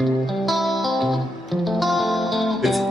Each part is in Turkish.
Evet,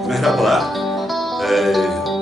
merhabalar. Ee,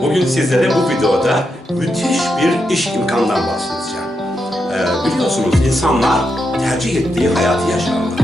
bugün sizlere bu videoda müthiş bir iş imkanından bahsedeceğim. Ee, biliyorsunuz insanlar tercih ettiği hayatı yaşarlar.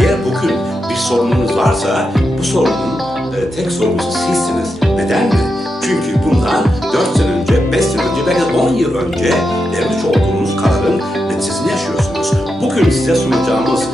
Eğer bugün bir sorununuz varsa bu sorunun e, tek sorumlusu sizsiniz. Neden mi? Çünkü bundan 4 sene önce, 5 sene önce, belki de 10 yıl önce vermiş olduğunuz kararın neticesini yaşıyorsunuz. Bugün size sunacağımız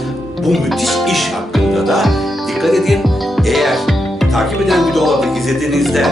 bu müthiş iş hakkında da dikkat edin. Eğer takip eden videoları izlediğinizde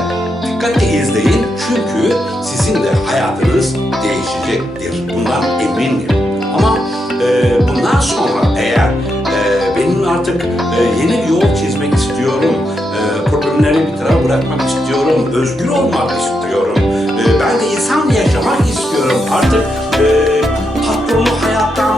dikkatle izleyin. Çünkü sizin de hayatınız değişecektir. Bundan eminim. Ama e, bundan sonra eğer e, benim artık e, yeni bir yol çizmek istiyorum, e, problemleri bir tarafa bırakmak istiyorum, özgür olmak istiyorum, e, ben de insanla yaşamak istiyorum. Artık e, patronlu hayattan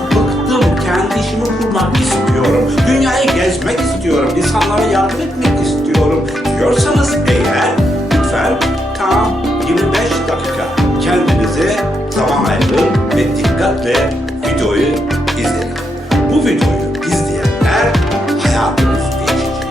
kurmak istiyorum, dünyayı gezmek istiyorum, insanlara yardım etmek istiyorum diyorsanız eğer lütfen tam 25 dakika kendinize zaman ayırın ve dikkatle videoyu izleyin. Bu videoyu izleyenler hayatınız değişecek.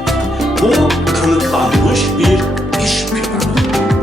Bu kanıtlanmış bir iş planı.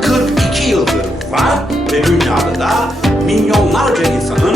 42 yıldır var ve dünyada da milyonlarca insanın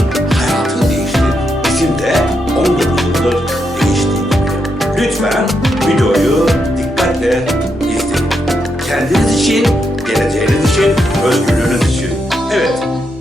Kendiniz için, geleceğiniz için, özgürlüğünüz için. Evet,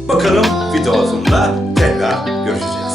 bakalım videosunda tekrar görüşeceğiz.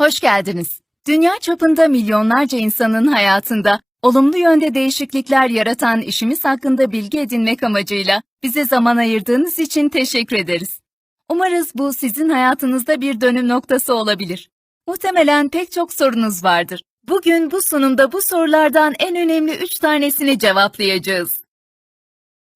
Hoş geldiniz. Dünya çapında milyonlarca insanın hayatında olumlu yönde değişiklikler yaratan işimiz hakkında bilgi edinmek amacıyla bize zaman ayırdığınız için teşekkür ederiz. Umarız bu sizin hayatınızda bir dönüm noktası olabilir. Muhtemelen pek çok sorunuz vardır. Bugün bu sunumda bu sorulardan en önemli üç tanesini cevaplayacağız.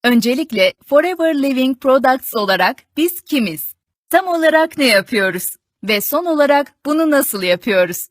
Öncelikle Forever Living Products olarak biz kimiz? Tam olarak ne yapıyoruz? Ve son olarak bunu nasıl yapıyoruz?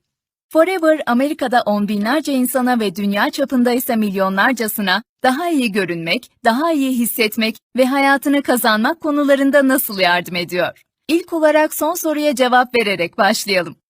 Forever Amerika'da on binlerce insana ve dünya çapında ise milyonlarcasına daha iyi görünmek, daha iyi hissetmek ve hayatını kazanmak konularında nasıl yardım ediyor? İlk olarak son soruya cevap vererek başlayalım.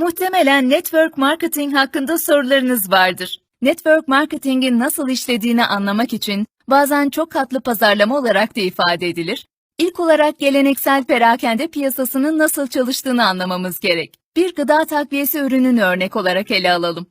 Muhtemelen network marketing hakkında sorularınız vardır. Network marketingin nasıl işlediğini anlamak için bazen çok katlı pazarlama olarak da ifade edilir. İlk olarak geleneksel perakende piyasasının nasıl çalıştığını anlamamız gerek. Bir gıda takviyesi ürününü örnek olarak ele alalım.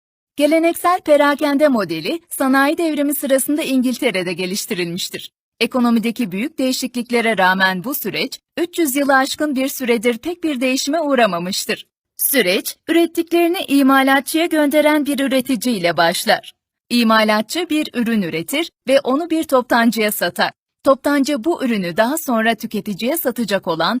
Geleneksel perakende modeli sanayi devrimi sırasında İngiltere'de geliştirilmiştir. Ekonomideki büyük değişikliklere rağmen bu süreç 300 yılı aşkın bir süredir pek bir değişime uğramamıştır. Süreç, ürettiklerini imalatçıya gönderen bir üretici ile başlar. İmalatçı bir ürün üretir ve onu bir toptancıya satar. Toptancı bu ürünü daha sonra tüketiciye satacak olan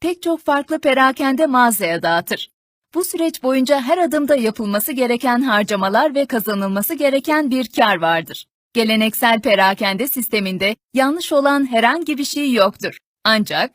pek çok farklı perakende mağazaya dağıtır. Bu süreç boyunca her adımda yapılması gereken harcamalar ve kazanılması gereken bir kar vardır. Geleneksel perakende sisteminde yanlış olan herhangi bir şey yoktur. Ancak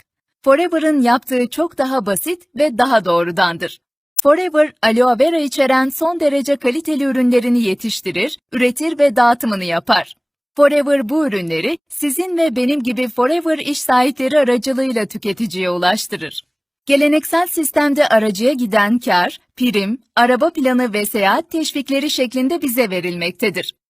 Forever'ın yaptığı çok daha basit ve daha doğrudandır. Forever, aloe vera içeren son derece kaliteli ürünlerini yetiştirir, üretir ve dağıtımını yapar. Forever bu ürünleri sizin ve benim gibi Forever iş sahipleri aracılığıyla tüketiciye ulaştırır. Geleneksel sistemde aracıya giden kar, prim, araba planı ve seyahat teşvikleri şeklinde bize verilmektedir.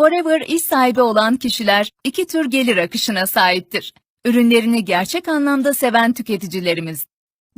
Forever iş sahibi olan kişiler iki tür gelir akışına sahiptir. Ürünlerini gerçek anlamda seven tüketicilerimiz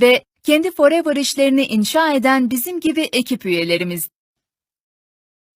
ve kendi Forever işlerini inşa eden bizim gibi ekip üyelerimiz.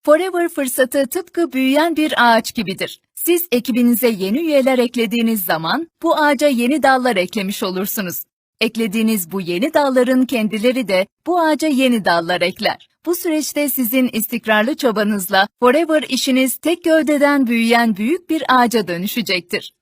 Forever fırsatı tıpkı büyüyen bir ağaç gibidir. Siz ekibinize yeni üyeler eklediğiniz zaman bu ağaca yeni dallar eklemiş olursunuz. Eklediğiniz bu yeni dalların kendileri de bu ağaca yeni dallar ekler. Bu süreçte sizin istikrarlı çabanızla Forever işiniz tek gövdeden büyüyen büyük bir ağaca dönüşecektir.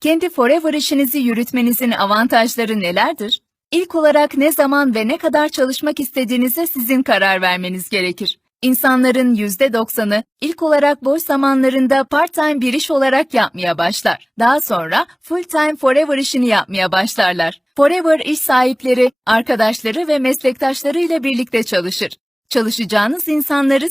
Kendi Forever işinizi yürütmenizin avantajları nelerdir? İlk olarak ne zaman ve ne kadar çalışmak istediğinize sizin karar vermeniz gerekir. İnsanların %90'ı ilk olarak boş zamanlarında part-time bir iş olarak yapmaya başlar. Daha sonra full-time forever işini yapmaya başlarlar. Forever iş sahipleri, arkadaşları ve meslektaşları ile birlikte çalışır. Çalışacağınız insanları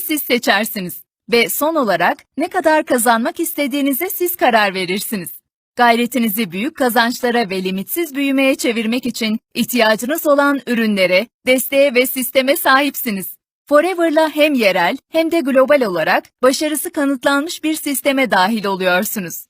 siz seçersiniz. Ve son olarak ne kadar kazanmak istediğinize siz karar verirsiniz. Gayretinizi büyük kazançlara ve limitsiz büyümeye çevirmek için ihtiyacınız olan ürünlere, desteğe ve sisteme sahipsiniz. Forever'la hem yerel hem de global olarak başarısı kanıtlanmış bir sisteme dahil oluyorsunuz.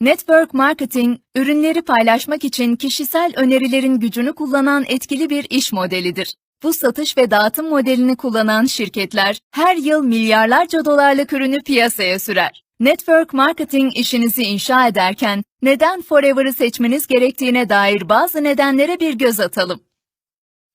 Network marketing, ürünleri paylaşmak için kişisel önerilerin gücünü kullanan etkili bir iş modelidir. Bu satış ve dağıtım modelini kullanan şirketler her yıl milyarlarca dolarlık ürünü piyasaya sürer. Network marketing işinizi inşa ederken neden Forever'ı seçmeniz gerektiğine dair bazı nedenlere bir göz atalım.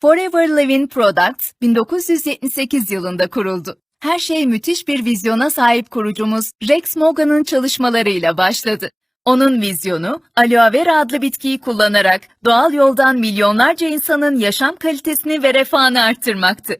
Forever Living Products 1978 yılında kuruldu. Her şey müthiş bir vizyona sahip kurucumuz Rex Morgan'ın çalışmalarıyla başladı. Onun vizyonu, aloe vera adlı bitkiyi kullanarak doğal yoldan milyonlarca insanın yaşam kalitesini ve refahını arttırmaktı.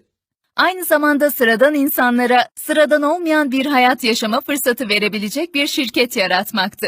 Aynı zamanda sıradan insanlara sıradan olmayan bir hayat yaşama fırsatı verebilecek bir şirket yaratmaktı.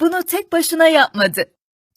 Bunu tek başına yapmadı.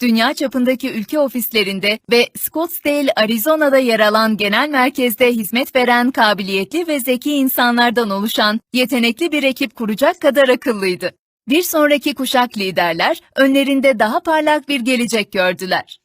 Dünya çapındaki ülke ofislerinde ve Scottsdale, Arizona'da yer alan genel merkezde hizmet veren kabiliyetli ve zeki insanlardan oluşan yetenekli bir ekip kuracak kadar akıllıydı. Bir sonraki kuşak liderler önlerinde daha parlak bir gelecek gördüler.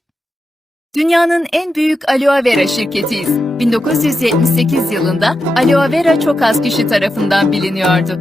Dünyanın en büyük aloe vera şirketiyiz. 1978 yılında aloe vera çok az kişi tarafından biliniyordu.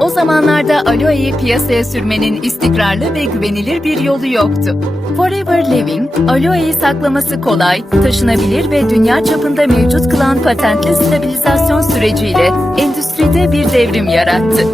O zamanlarda aloe'yi piyasaya sürmenin istikrarlı ve güvenilir bir yolu yoktu. Forever Living, aloe'yi saklaması kolay, taşınabilir ve dünya çapında mevcut kılan patentli stabilizasyon süreciyle endüstride bir devrim yarattı.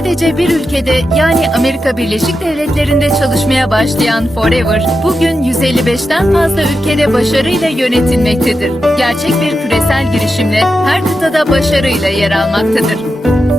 Sadece bir ülkede yani Amerika Birleşik Devletleri'nde çalışmaya başlayan Forever, bugün 155'ten fazla ülkede başarıyla yönetilmektedir. Gerçek bir küresel girişimle her kıtada başarıyla yer almaktadır.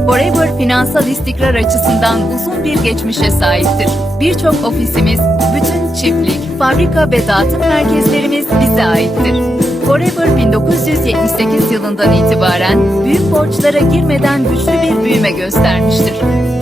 Forever finansal istikrar açısından uzun bir geçmişe sahiptir. Birçok ofisimiz, bütün çiftlik, fabrika ve dağıtım merkezlerimiz bize aittir. Forever 1978 yılından itibaren büyük borçlara girmeden güçlü bir büyüme göstermiştir.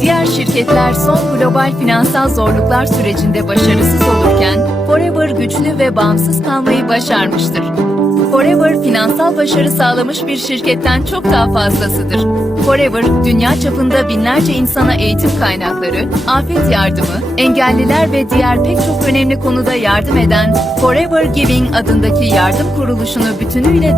Diğer şirketler son global finansal zorluklar sürecinde başarısız olurken Forever güçlü ve bağımsız kalmayı başarmıştır. Forever finansal başarı sağlamış bir şirketten çok daha fazlasıdır. Forever, dünya çapında binlerce insana eğitim kaynakları, afet yardımı, engelliler ve diğer pek çok önemli konuda yardım eden Forever Giving adındaki yardım kuruluşunu bütünüyle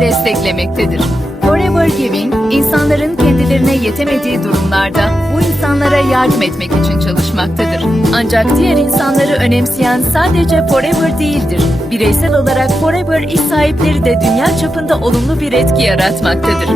desteklemektedir. Forever Giving, insanların kendilerine yetemediği durumlarda bu insanlara yardım etmek için çalışmaktadır. Ancak diğer insanları önemseyen sadece Forever değildir. Bireysel olarak Forever iş sahipleri de dünya çapında olumlu bir etki yaratmaktadır.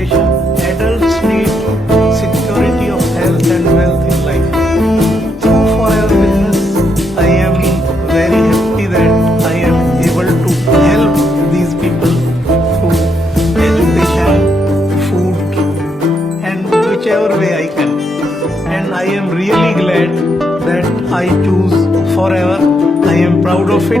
I choose forever. I am proud of it.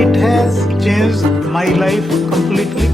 It has changed my life completely,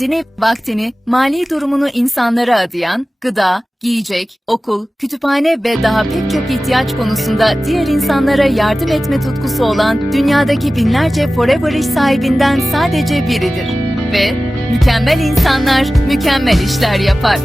kendini, vaktini, mali durumunu insanlara adayan, gıda, giyecek, okul, kütüphane ve daha pek çok ihtiyaç konusunda diğer insanlara yardım etme tutkusu olan dünyadaki binlerce Forever iş sahibinden sadece biridir. Ve Mükemmel insanlar mükemmel işler yapar.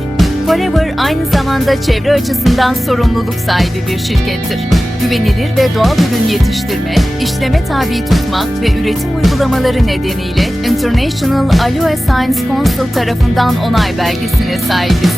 Forever aynı zamanda çevre açısından sorumluluk sahibi bir şirkettir. Güvenilir ve doğal ürün yetiştirme, işleme tabi tutma ve üretim uygulamaları nedeniyle International Aloe Science Council tarafından onay belgesine sahibiz.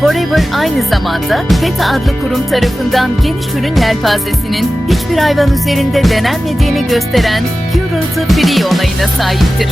Forever aynı zamanda PETA adlı kurum tarafından geniş ürün yelpazesinin hiçbir hayvan üzerinde denenmediğini gösteren Cruelty Free onayına sahiptir.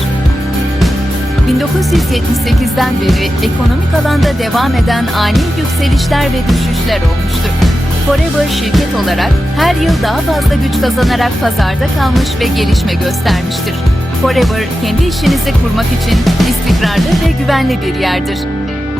1978'den beri ekonomik alanda devam eden ani yükselişler ve düşüşler olmuştur. Forever şirket olarak her yıl daha fazla güç kazanarak pazarda kalmış ve gelişme göstermiştir. Forever kendi işinizi kurmak için istikrarlı ve güvenli bir yerdir.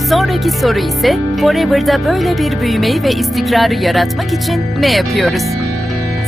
Sonraki soru ise Forever'da böyle bir büyümeyi ve istikrarı yaratmak için ne yapıyoruz?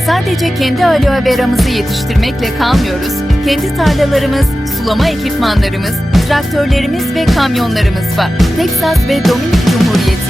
Sadece kendi aloe veramızı yetiştirmekle kalmıyoruz. Kendi tarlalarımız, sulama ekipmanlarımız, traktörlerimiz ve kamyonlarımız var. Teksas ve Dominik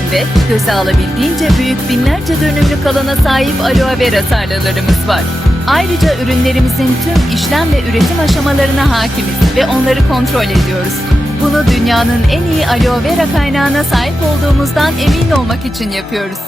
Cumhuriyeti'nde göze alabildiğince büyük binlerce dönümlük alana sahip aloe vera tarlalarımız var. Ayrıca ürünlerimizin tüm işlem ve üretim aşamalarına hakimiz ve onları kontrol ediyoruz. Bunu dünyanın en iyi aloe vera kaynağına sahip olduğumuzdan emin olmak için yapıyoruz.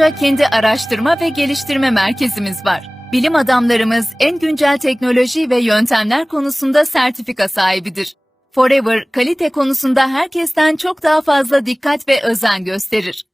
Ayrıca kendi araştırma ve geliştirme merkezimiz var. Bilim adamlarımız en güncel teknoloji ve yöntemler konusunda sertifika sahibidir. Forever, kalite konusunda herkesten çok daha fazla dikkat ve özen gösterir.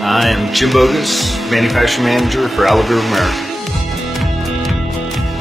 I am Jim Bogus, Manufacturing Manager for Aliver America.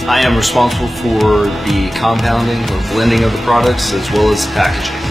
I am responsible for the compounding or blending of the products as well as the packaging.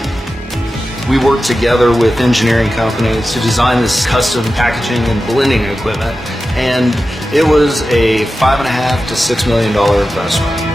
We work together with engineering companies to design this custom packaging and blending equipment, and it was a five and a half to six million dollar investment.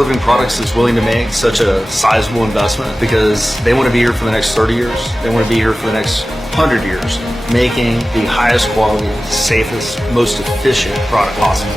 Living Products is willing to make such a sizable investment because they want to be here for the next 30 years. They want to be here for the next 100 years, making the highest quality, safest, most efficient product possible.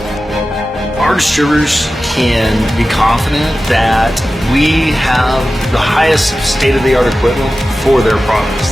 Our distributors can be confident that we have the highest state-of-the-art equipment for their products.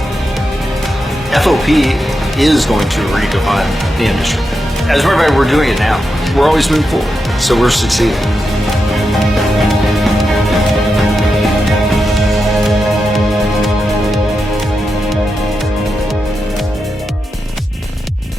FOP is going to redefine the industry. As a matter of fact, we're doing it now. We're always moving forward, so we're succeeding.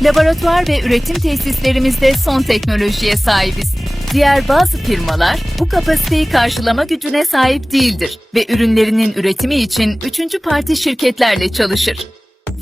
Laboratuvar ve üretim tesislerimizde son teknolojiye sahibiz. Diğer bazı firmalar bu kapasiteyi karşılama gücüne sahip değildir ve ürünlerinin üretimi için üçüncü parti şirketlerle çalışır.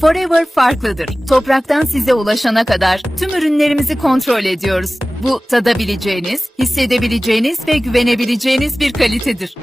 Forever farklıdır. Topraktan size ulaşana kadar tüm ürünlerimizi kontrol ediyoruz. Bu tadabileceğiniz, hissedebileceğiniz ve güvenebileceğiniz bir kalitedir.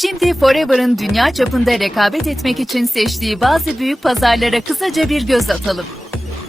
Şimdi Forever'ın dünya çapında rekabet etmek için seçtiği bazı büyük pazarlara kısaca bir göz atalım.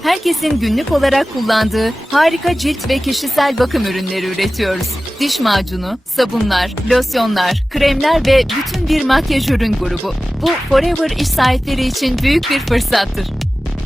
herkesin günlük olarak kullandığı harika cilt ve kişisel bakım ürünleri üretiyoruz. Diş macunu, sabunlar, losyonlar, kremler ve bütün bir makyaj ürün grubu. Bu Forever iş sahipleri için büyük bir fırsattır.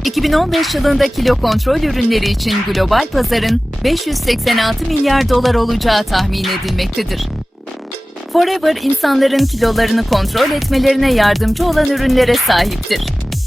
2015 yılında kilo kontrol ürünleri için global pazarın 586 milyar dolar olacağı tahmin edilmektedir. Forever insanların kilolarını kontrol etmelerine yardımcı olan ürünlere sahiptir.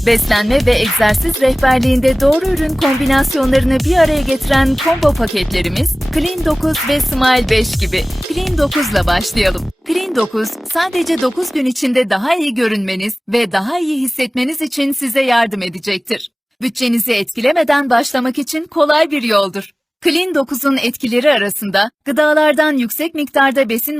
Beslenme ve egzersiz rehberliğinde doğru ürün kombinasyonlarını bir araya getiren combo paketlerimiz Clean 9 ve Smile 5 gibi. Clean 9 ile başlayalım. Clean 9 sadece 9 gün içinde daha iyi görünmeniz ve daha iyi hissetmeniz için size yardım edecektir. Bütçenizi etkilemeden başlamak için kolay bir yoldur. Clean 9'un etkileri arasında gıdalardan yüksek miktarda besin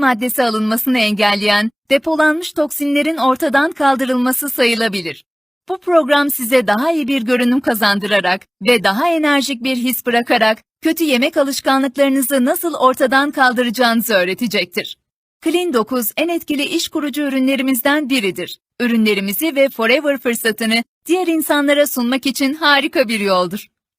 maddesi alınmasını engelleyen depolanmış toksinlerin ortadan kaldırılması sayılabilir. Bu program size daha iyi bir görünüm kazandırarak ve daha enerjik bir his bırakarak kötü yemek alışkanlıklarınızı nasıl ortadan kaldıracağınızı öğretecektir. Clean 9 en etkili iş kurucu ürünlerimizden biridir. Ürünlerimizi ve Forever fırsatını diğer insanlara sunmak için harika bir yoldur.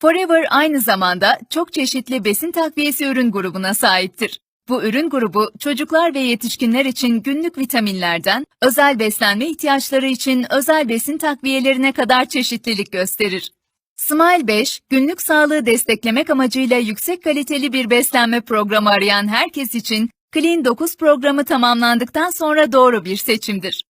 Forever aynı zamanda çok çeşitli besin takviyesi ürün grubuna sahiptir. Bu ürün grubu çocuklar ve yetişkinler için günlük vitaminlerden, özel beslenme ihtiyaçları için özel besin takviyelerine kadar çeşitlilik gösterir. Smile 5, günlük sağlığı desteklemek amacıyla yüksek kaliteli bir beslenme programı arayan herkes için Clean 9 programı tamamlandıktan sonra doğru bir seçimdir.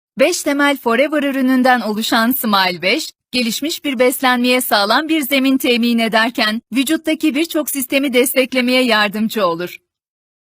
5 temel Forever ürününden oluşan Smile 5, gelişmiş bir beslenmeye sağlam bir zemin temin ederken vücuttaki birçok sistemi desteklemeye yardımcı olur.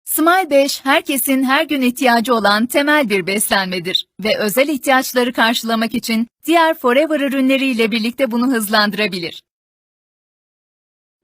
Smile 5, herkesin her gün ihtiyacı olan temel bir beslenmedir ve özel ihtiyaçları karşılamak için diğer Forever ürünleriyle birlikte bunu hızlandırabilir.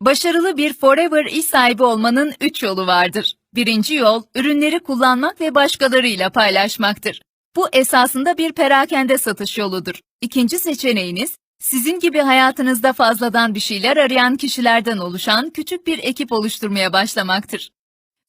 Başarılı bir Forever iş sahibi olmanın 3 yolu vardır. Birinci yol, ürünleri kullanmak ve başkalarıyla paylaşmaktır. Bu esasında bir perakende satış yoludur. İkinci seçeneğiniz, sizin gibi hayatınızda fazladan bir şeyler arayan kişilerden oluşan küçük bir ekip oluşturmaya başlamaktır.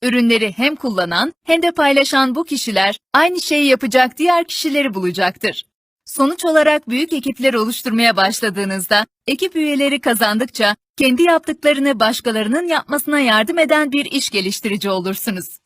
Ürünleri hem kullanan hem de paylaşan bu kişiler aynı şeyi yapacak diğer kişileri bulacaktır. Sonuç olarak büyük ekipler oluşturmaya başladığınızda, ekip üyeleri kazandıkça kendi yaptıklarını başkalarının yapmasına yardım eden bir iş geliştirici olursunuz.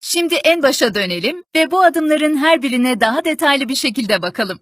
Şimdi en başa dönelim ve bu adımların her birine daha detaylı bir şekilde bakalım.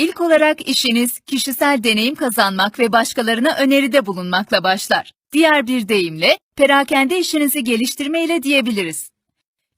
İlk olarak işiniz kişisel deneyim kazanmak ve başkalarına öneride bulunmakla başlar. Diğer bir deyimle perakende işinizi geliştirmeyle diyebiliriz.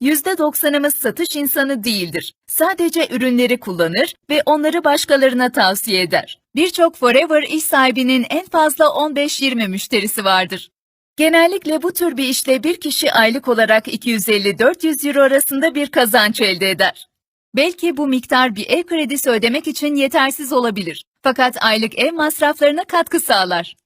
%90'ımız satış insanı değildir. Sadece ürünleri kullanır ve onları başkalarına tavsiye eder. Birçok Forever iş sahibinin en fazla 15-20 müşterisi vardır. Genellikle bu tür bir işle bir kişi aylık olarak 250-400 euro arasında bir kazanç elde eder. Belki bu miktar bir ev kredisi ödemek için yetersiz olabilir. Fakat aylık ev masraflarına katkı sağlar.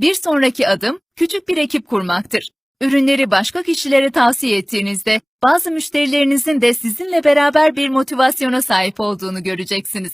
Bir sonraki adım küçük bir ekip kurmaktır. Ürünleri başka kişilere tavsiye ettiğinizde bazı müşterilerinizin de sizinle beraber bir motivasyona sahip olduğunu göreceksiniz.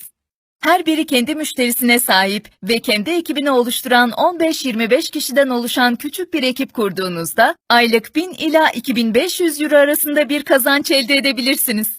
Her biri kendi müşterisine sahip ve kendi ekibini oluşturan 15-25 kişiden oluşan küçük bir ekip kurduğunuzda aylık 1000 ila 2500 euro arasında bir kazanç elde edebilirsiniz.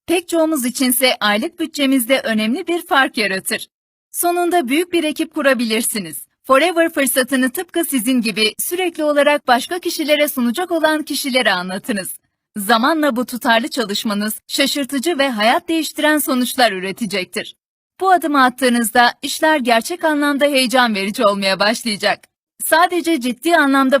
Pek çoğumuz içinse aylık bütçemizde önemli bir fark yaratır. Sonunda büyük bir ekip kurabilirsiniz. Forever fırsatını tıpkı sizin gibi sürekli olarak başka kişilere sunacak olan kişilere anlatınız. Zamanla bu tutarlı çalışmanız şaşırtıcı ve hayat değiştiren sonuçlar üretecektir. Bu adımı attığınızda işler gerçek anlamda heyecan verici olmaya başlayacak. Sadece ciddi anlamda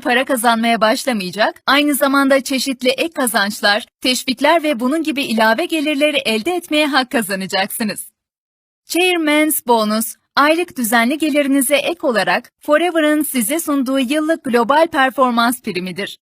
para kazanmaya başlamayacak, aynı zamanda çeşitli ek kazançlar, teşvikler ve bunun gibi ilave gelirleri elde etmeye hak kazanacaksınız. Chairman's Bonus, aylık düzenli gelirinize ek olarak Forever'ın size sunduğu yıllık global performans primidir.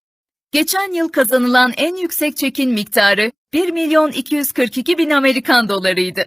Geçen yıl kazanılan en yüksek çekin miktarı 1 milyon 242 bin Amerikan dolarıydı.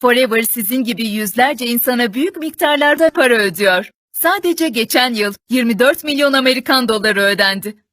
Forever sizin gibi yüzlerce insana büyük miktarlarda para ödüyor. Sadece geçen yıl 24 milyon Amerikan doları ödendi.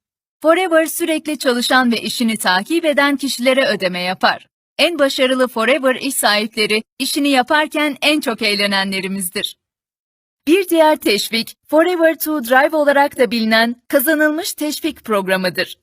Forever sürekli çalışan ve işini takip eden kişilere ödeme yapar. En başarılı Forever iş sahipleri işini yaparken en çok eğlenenlerimizdir. Bir diğer teşvik, Forever to Drive olarak da bilinen kazanılmış teşvik programıdır.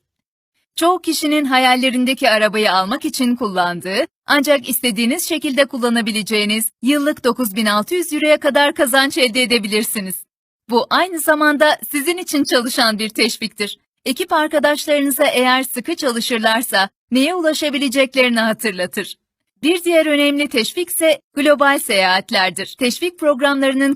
Çoğu kişinin hayallerindeki arabayı almak için kullandığı, ancak istediğiniz şekilde kullanabileceğiniz yıllık 9600 euroya kadar kazanç elde edebilirsiniz. Bu aynı zamanda sizin için çalışan bir teşviktir. Ekip arkadaşlarınıza eğer sıkı çalışırlarsa neye ulaşabileceklerini hatırlatır. Bir diğer önemli teşvik ise global seyahatlerdir. Teşvik programlarının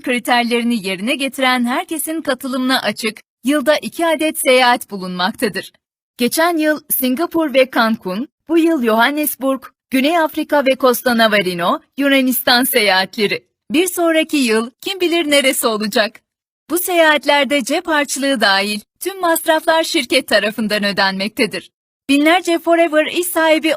kriterlerini yerine getiren herkesin katılımına açık, yılda iki adet seyahat bulunmaktadır. Geçen yıl Singapur ve Cancun, bu yıl Johannesburg, Güney Afrika ve Costa Navarino, Yunanistan seyahatleri. Bir sonraki yıl kim bilir neresi olacak? Bu seyahatlerde cep harçlığı dahil tüm masraflar şirket tarafından ödenmektedir. Binlerce Forever iş sahibi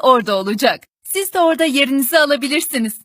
orada olacak. Siz de orada yerinizi alabilirsiniz.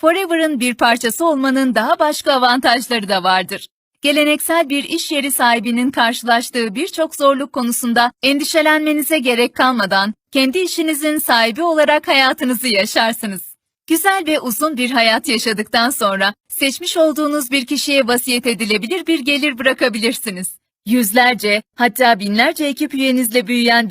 Forever'ın bir parçası olmanın daha başka avantajları da vardır. Geleneksel bir iş yeri sahibinin karşılaştığı birçok zorluk konusunda endişelenmenize gerek kalmadan kendi işinizin sahibi olarak hayatınızı yaşarsınız. Güzel ve uzun bir hayat yaşadıktan sonra seçmiş olduğunuz bir kişiye vasiyet edilebilir bir gelir bırakabilirsiniz. Yüzlerce, hatta binlerce ekip üyenizle büyüyen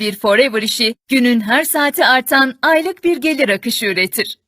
bir Forever işi, günün her saati artan aylık bir gelir akışı üretir.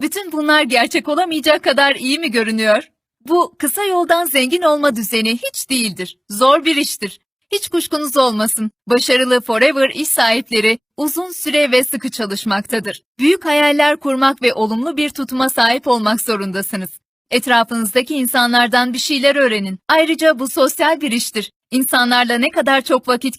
Bütün bunlar gerçek olamayacak kadar iyi mi görünüyor? Bu kısa yoldan zengin olma düzeni hiç değildir. Zor bir iştir. Hiç kuşkunuz olmasın. Başarılı Forever iş sahipleri uzun süre ve sıkı çalışmaktadır. Büyük hayaller kurmak ve olumlu bir tutuma sahip olmak zorundasınız. Etrafınızdaki insanlardan bir şeyler öğrenin. Ayrıca bu sosyal bir iştir. İnsanlarla ne kadar çok vakit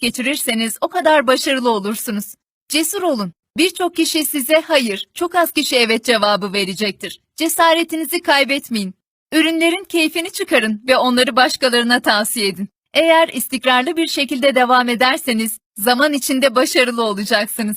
geçirirseniz o kadar başarılı olursunuz. Cesur olun. Birçok kişi size hayır, çok az kişi evet cevabı verecektir. Cesaretinizi kaybetmeyin. Ürünlerin keyfini çıkarın ve onları başkalarına tavsiye edin. Eğer istikrarlı bir şekilde devam ederseniz zaman içinde başarılı olacaksınız.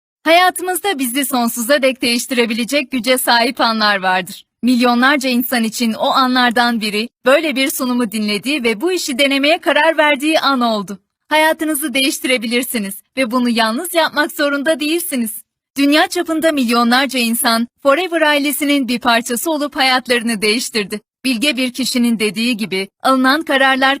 Hayatımızda bizi sonsuza dek değiştirebilecek güce sahip anlar vardır. Milyonlarca insan için o anlardan biri böyle bir sunumu dinlediği ve bu işi denemeye karar verdiği an oldu. Hayatınızı değiştirebilirsiniz ve bunu yalnız yapmak zorunda değilsiniz. Dünya çapında milyonlarca insan Forever ailesinin bir parçası olup hayatlarını değiştirdi. Bilge bir kişinin dediği gibi alınan kararlar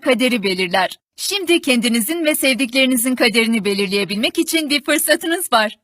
kaderi belirler. Şimdi kendinizin ve sevdiklerinizin kaderini belirleyebilmek için bir fırsatınız var.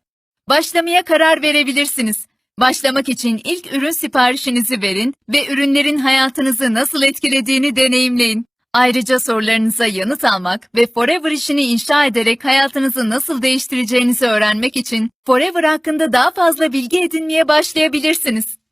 Başlamaya karar verebilirsiniz. Başlamak için ilk ürün siparişinizi verin ve ürünlerin hayatınızı nasıl etkilediğini deneyimleyin. Ayrıca sorularınıza yanıt almak ve Forever işini inşa ederek hayatınızı nasıl değiştireceğinizi öğrenmek için Forever hakkında daha fazla bilgi edinmeye başlayabilirsiniz.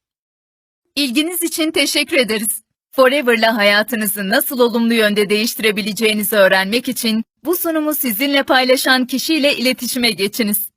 İlginiz için teşekkür ederiz. Forever'la hayatınızı nasıl olumlu yönde değiştirebileceğinizi öğrenmek için bu sunumu sizinle paylaşan kişiyle iletişime geçiniz.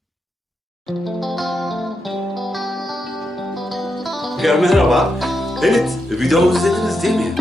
Tekrar merhaba. Evet, videomuzu izlediniz değil mi?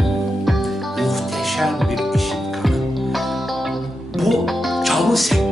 Muhteşem bir iş imkanı. Bu çalma sektörü,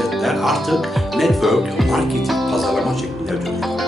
şirketler artık network, marketing, pazarlama şeklinde dönüyor.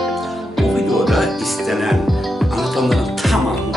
Bu videoda istenen anlatılanların tamamı.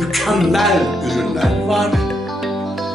Mükemmel ürünler var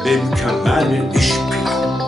ve mükemmel bir iş planı.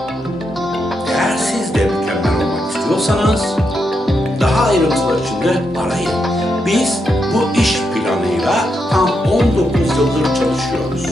Eğer siz de mükemmel olmak istiyorsanız daha ayrıntılar için de arayın. Biz bu iş planıyla tam 19 yıldır çalışıyoruz.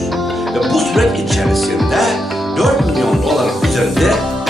Ve bu süreç içerisinde 4 milyon doların üzerinde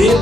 Önemlisi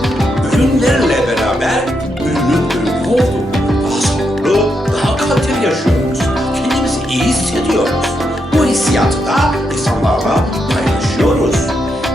ürünlerle beraber ürünün ürünü olduk. Daha sağlıklı, daha kaliteli yaşıyoruz. Kendimizi iyi hissediyoruz. Bu hissiyatı da insanlarla paylaşıyoruz.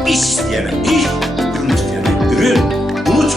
İş isteyene iş, ürün isteyene ürün. Unutmayın.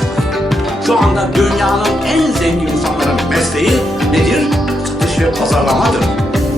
Şu anda dünyanın en zengin insanların mesleği nedir? Satış ve pazarlamadır.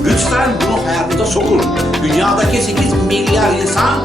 Lütfen bunu hayatınıza sokun. Dünyadaki 8 milyar insan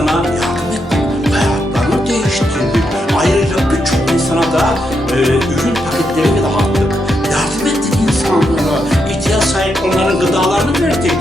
insana yardım ettik. Hayatlarını değiştirdik. Ayrıca birçok insana da e, ürün paketlerini dağıttık. Yardım ettik insanlara. İhtiyaç sahip onların gıdalarını verdik.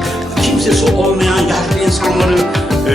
Kimsesi olmayan yaşlı insanların e,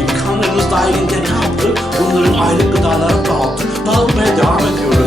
imkanlarımız dahilinde ne yaptık? Onların aylık gıdalarını dağıttık. Dağıtmaya devam ediyoruz.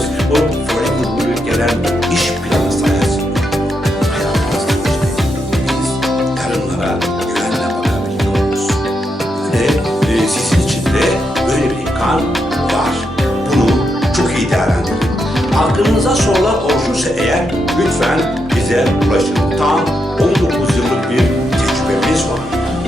ise eğer lütfen bize ulaşın. Tam 19 yıllık bir tecrübemiz var.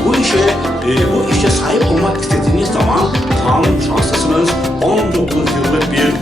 Bu işe, e, bu işe sahip olmak istediğiniz zaman tam şanslısınız. 19 yıllık bir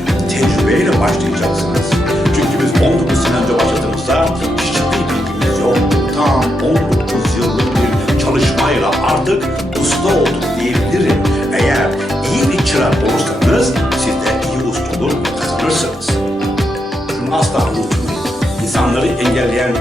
engelleyen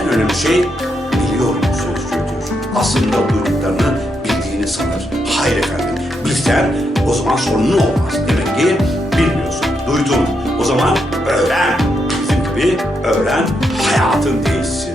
en önemli şey biliyorum sözcüğüdür. Aslında duyduklarını bildiğini sanır. Hayır efendim, bilsen o zaman sorunun olmaz. Demek ki bilmiyorsun, duydun. O zaman öğren. Bizim gibi öğren, hayatın değişsin.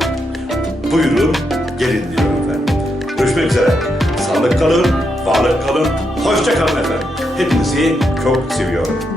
Buyurun, gelin diyorum efendim. Görüşmek üzere. Sağlık kalın, varlık kalın, hoşça kalın efendim. Hepinizi çok seviyorum.